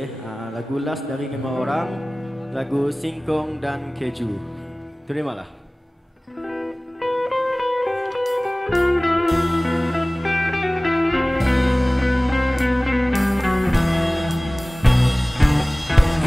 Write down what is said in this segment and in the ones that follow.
Uh, lagu last dari lima orang, lagu Singkong dan Keju. Terimalah.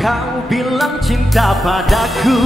Kau bilang cinta padaku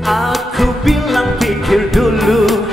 Aku bilang pikir dulu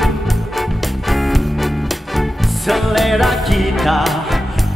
Selera kita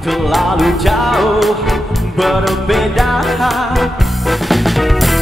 terlalu jauh berbeda.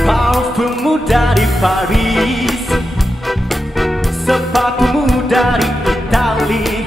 Parfummu dari Paris Sepatumu dari Itali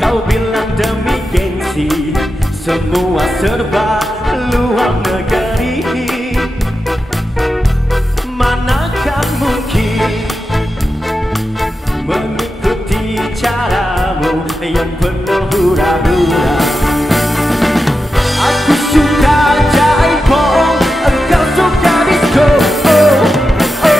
Kau bilang demi gengsi Semua serba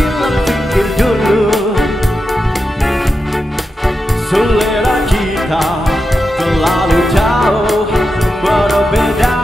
bilang pikir dulu. Selera kita terlalu jauh berbeda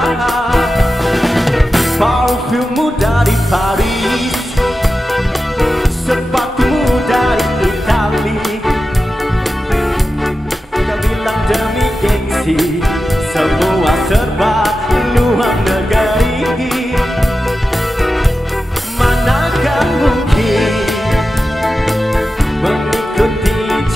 Parfummu dari Paris Sepatumu dari Itali. Kau bilang demi gengsi Semua serba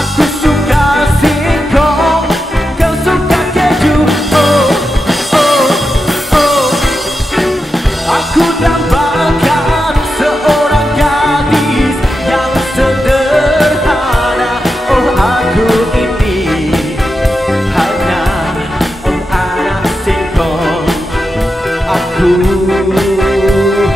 I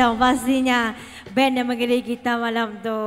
yang pastinya band yang mengiringi kita malam tuh.